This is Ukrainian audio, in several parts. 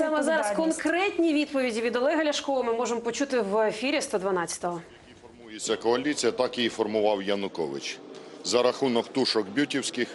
саме зараз конкретні відповіді від Олега Ляшкова ми можемо почути в ефірі 112-го. Формується коаліція, так і формував Янукович. За рахунок тушок бютівських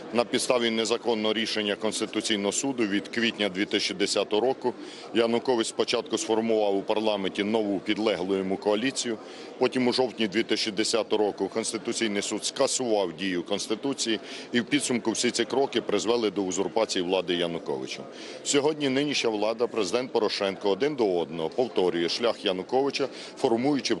на підставі незаконного рішення Конституційного суду від квітня 2010 року Янукович спочатку сформував у парламенті нову підлеглу йому коаліцію. Потім у жовтні 2010 року Конституційний суд скасував дію Конституції, і в підсумку всі ці кроки призвели до узурпації влади Януковича. Сьогодні нинішня влада, президент Порошенко, один до одного повторює шлях Януковича, формуючи в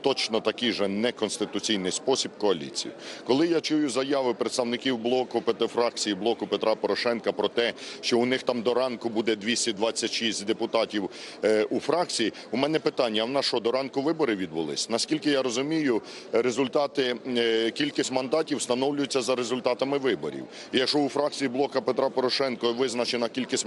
точно такий же неконституційний спосіб коаліцію. Коли я чую заяви представників блоку ПТ фракції блоку Петра Порошенка про те, що у них там до ранку буде 226 депутатів е, у фракції, у мене питання: а в нас що до ранку вибори відбулись? Наскільки я розумію, результати е, кількість мандатів встановлюються за результатами виборів. Якщо у фракції блока Петра Порошенко визначена кількість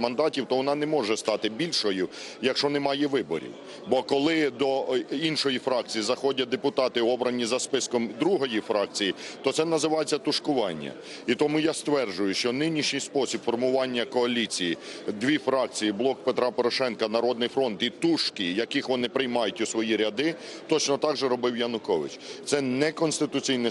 мандатів, то вона не може стати більшою, якщо немає виборів. Бо коли до е, іншої фракції заходять депутати, обрані за списком другої фракції, то це називається тушкування. І тому я стверджую, що нинішній спосіб формування коаліції дві фракції блок Петра Порошенка, Народний фронт і тушки, яких вони приймають у свої ряди, точно так же робив Янукович. Це не конституційний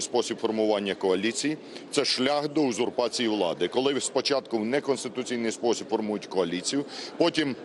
спосіб формування коаліції, це шлях до узурпації влади. Коли спочатку в неконституційний спосіб формують коаліцію, потім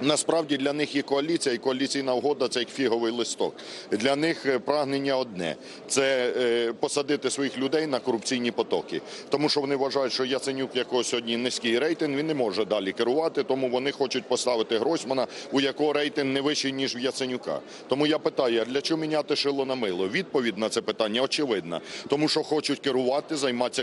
Насправді для них є коаліція, і коаліційна угода це як фіговий листок. Для них е, прагнення одне це е, посадити своїх людей на корупційні потоки, тому що вони вважають, що Яценюк, якого сьогодні низький рейтинг, він не може далі керувати, тому вони хочуть поставити Гройсмана, у якого рейтинг не вищий ніж в Яценюка. Тому я питаю, а для чого міняти шило на мило? Відповідь на це питання очевидна, тому що хочуть керувати, займатися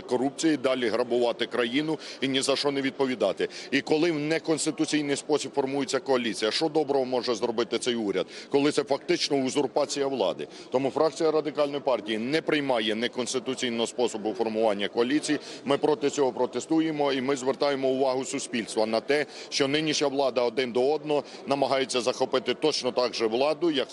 корупцією, далі грабувати країну і ні за що не відповідати. І коли в неконституційний спосіб формується коаліція, що доброго може зробити цей уряд, коли це фактично узурпація влади? Тому фракція радикальної партії не приймає неконституційного способу формування коаліції. Ми проти цього протестуємо, і ми звертаємо увагу суспільства на те, що нинішня влада один до одного намагається захопити точно так же владу, як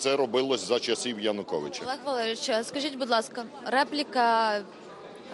це робилось за часів Януковича. Олег Валерійович, скажіть, будь ласка, репліка.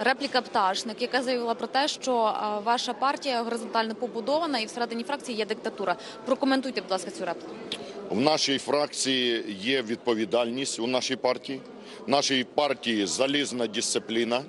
Репліка пташник, яка заявила про те, що ваша партія горизонтально побудована і всередині фракції є диктатура. Прокоментуйте, будь ласка, цю репліку. В нашій фракції є відповідальність у нашій партії. В нашій партії залізна дисципліна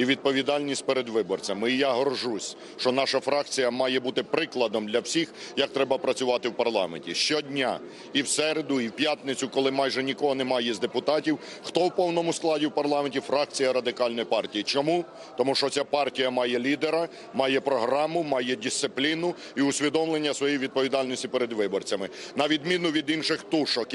і відповідальність перед виборцями. І я горжусь, що наша фракція має бути прикладом для всіх, як треба працювати в парламенті. Щодня і в середу, і в п'ятницю, коли майже нікого немає з депутатів, хто в повному складі в парламенті фракція радикальної партії. Чому? Тому що ця партія має лідера, має програму, має дисципліну і усвідомлення своєї відповідальності перед виборцями. На відміну від інших тушок,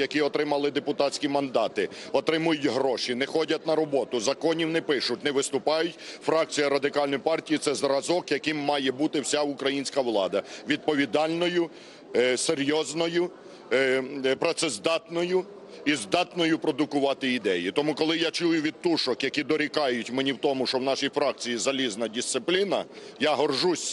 які отримали депутатські мандати, отримують гроші, не ходять на роботу, законів не пишуть, не виступають. Фракція радикальної партії це зразок, яким має бути вся українська влада відповідальною, е, серйозною, е, е, працездатною. І здатною продукувати ідеї. Тому, коли я чую від тушок, які дорікають мені в тому, що в нашій фракції залізна дисципліна, я горжусь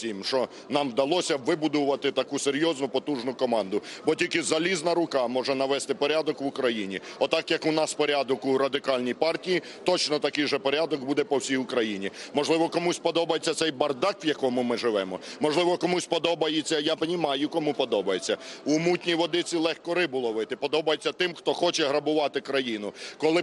цим, що нам вдалося вибудувати таку серйозну потужну команду. Бо тільки залізна рука може навести порядок в Україні. Отак як у нас порядок у радикальній партії, точно такий же порядок буде по всій Україні. Можливо, комусь подобається цей бардак, в якому ми живемо. Можливо, комусь подобається. Я розумію, кому подобається. У мутній водиці легко рибу ловити. Подобається тим, хто хоче грабувати країну. Коли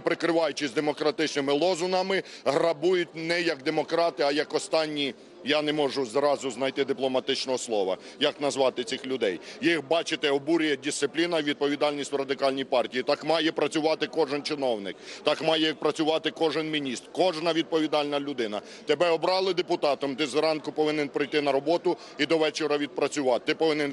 прикриваючись демократичними лозунами, грабують не як демократи, а як останні. Я не можу зразу знайти дипломатичного слова, як назвати цих людей. Їх бачите, обурює дисципліна відповідальність в радикальній партії. Так має працювати кожен чиновник, так має працювати кожен міністр, кожна відповідальна людина. Тебе обрали депутатом. Ти зранку повинен прийти на роботу і до вечора відпрацювати. Ти повинен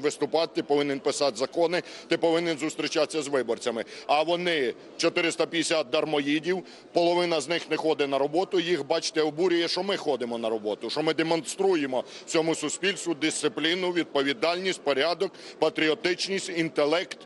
виступати, ти повинен писати закони, ти повинен зустрічатися з виборцями. А вони 450 дармоїдів, половина з них не ходить на роботу. Їх бачите, обурює, що ми ходимо на роботу, що ми демонструємо цьому суспільству дисципліну, відповідальність, порядок, патріотичність, інтелект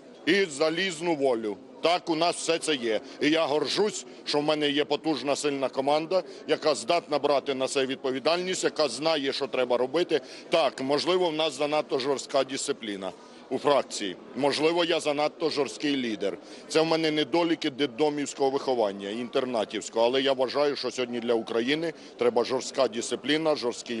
і залізну волю. Так, у нас все це є. І я горжусь, що в мене є потужна сильна команда, яка здатна брати на це відповідальність, яка знає, що треба робити. Так, можливо, в нас занадто жорстка дисципліна. У фракції. Можливо, я занадто жорсткий лідер. Це в мене недоліки дитдомівського виховання, інтернатівського. Але я вважаю, що сьогодні для України треба жорстка дисципліна, жорсткий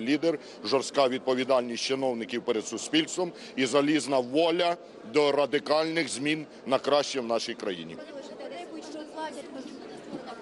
лідер, жорстка відповідальність чиновників перед суспільством і залізна воля до радикальних змін на краще в нашій країні.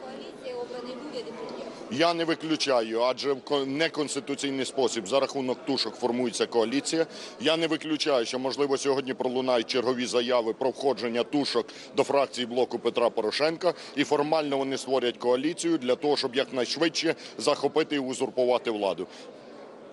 Коаліція, обраний уряд і. Я не виключаю, адже в ко- неконституційний спосіб за рахунок тушок формується коаліція. Я не виключаю, що можливо сьогодні пролунають чергові заяви про входження тушок до фракції блоку Петра Порошенка, і формально вони створять коаліцію для того, щоб якнайшвидше захопити і узурпувати владу.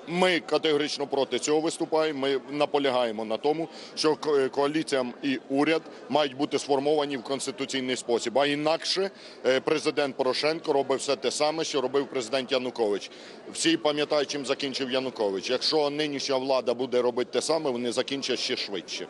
Ми категорично проти цього виступаємо. Ми наполягаємо на тому, що ко- коаліція і уряд мають бути сформовані в конституційний спосіб. А інакше е, президент Порошенко робить все те саме, що робив президент Янукович. Всі пам'ятають, чим закінчив Янукович. Якщо нинішня влада буде робити те саме, вони закінчать ще швидше.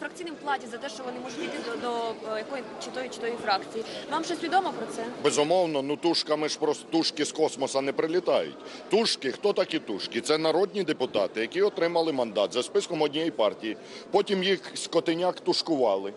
Пане платі за те, що вони можуть йти до, до е, якої чи тої, чи тої фракції. Вам щось відомо про це? Безумовно, ну тушками ж просто тушки з космоса не прилітають. Тушки, хто такі тушки? Це народні депутати, які отримали мандат за списком однієї партії. Потім їх скотиняк тушкували.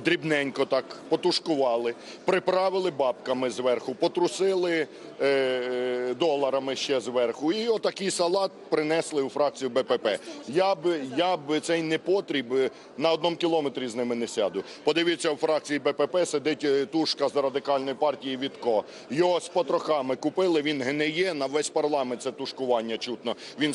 Дрібненько так потушкували, приправили бабками зверху, потрусили е, доларами ще зверху. І отакий салат принесли у фракцію БПП. Я б, я б цей непотріб е, на одному кілометрі з ними не сяду. Подивіться, у фракції БПП сидить е, тушка з радикальної партії Вітко. Його з потрохами купили, він гниє, на весь парламент це тушкування чутно. Він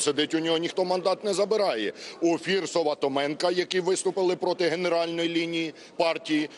сидить, у нього ніхто мандат не забирає. У Фірсова Томенка, які виступили проти генеральної лінії партії,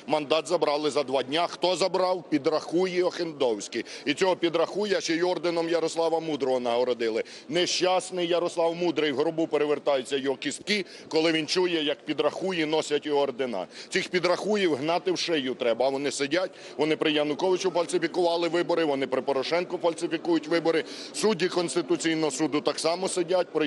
мандат забрали за два дня. Хто забрав? Підрахує Охендовський. І цього підрахує, ще й орденом Ярослава Мудрого нагородили. Нещасний Ярослав Мудрий в гробу перевертаються його кістки, коли він чує, як підрахує, носять його ордена. Цих підрахуїв гнати в шию треба. А вони сидять, вони при Януковичу фальсифікували вибори, вони при Порошенку фальсифікують вибори. Судді Конституційного суду так само сидять, при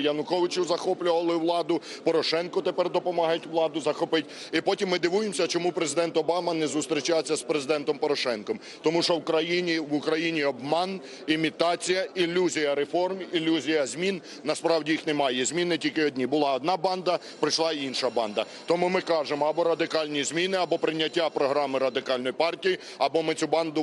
Януковичу захоплювали владу, Порошенко тепер допомагають владу захопити. І потім ми дивуємося, чому президент Обама не зустрічається з президентом Порошенком. Тому що в країні в Україні обман, імітація, ілюзія реформ, ілюзія змін. Насправді їх немає. Зміни тільки одні. Була одна банда, прийшла інша банда. Тому ми кажемо або радикальні зміни, або прийняття програми радикальної партії, або ми цю банду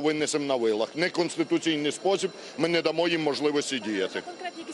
винесемо на вилах. Неконституційний спосіб ми не дамо їм можливості діяти.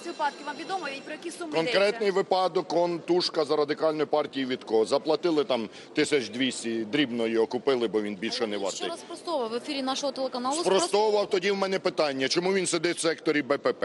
Якісь випадки вам відомо і про які суми Конкретний йдеться? випадок, он тушка за радикальної партії Вітко. Заплатили там 1200, дрібно його купили, бо він більше не вартий. раз спростовував в ефірі нашого телеканалу. Спростовував тоді в мене питання, чому він сидить в секторі БПП.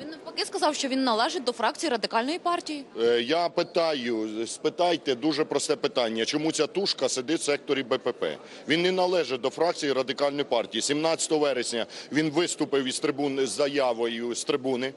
Він навпаки сказав, що він належить до фракції радикальної партії. Е, Я питаю, спитайте дуже просте питання, чому ця тушка сидить в секторі БПП? Він не належить до фракції радикальної партії. 17 вересня він виступив із трибуни з заявою з трибуни.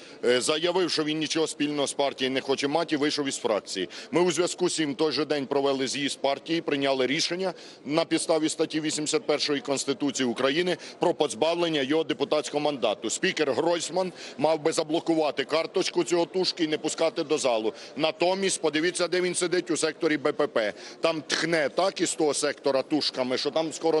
Е, Заявив, що він нічого спільного з партією не хоче мати, вийшов із фракції. Ми у зв'язку з цим той же день провели з'їзд партії, прийняли рішення на підставі статті 81 Конституції України про позбавлення його депутатського мандату. Спікер Гройсман мав би заблокувати карточку цього тушки і не пускати до залу. Натомість, подивіться, де він сидить у секторі БПП. Там тхне так із того сектора тушками, що там скоро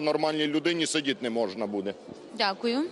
нормальній людині сидіти не можна буде. Дякую.